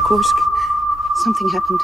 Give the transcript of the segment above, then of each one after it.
Kursk. Something happened.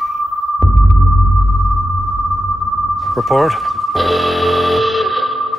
Report.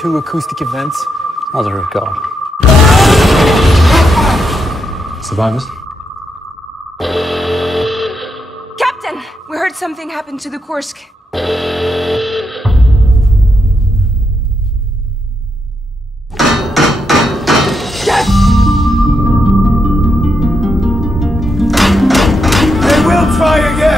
Two acoustic events. Mother of God. Survivors? Captain! We heard something happened to the Kursk.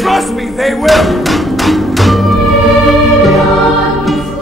Trust me, they will!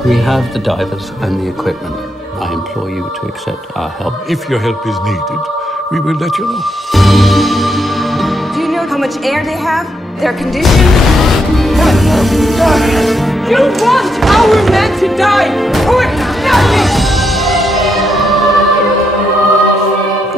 We have the divers and the equipment. I implore you to accept our help. If your help is needed, we will let you know. Do you know how much air they have? Their condition? You want our men to die for nothing!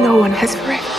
No one has forever.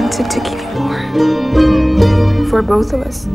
Wanted to give you more. For both of us.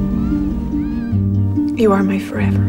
You are my forever.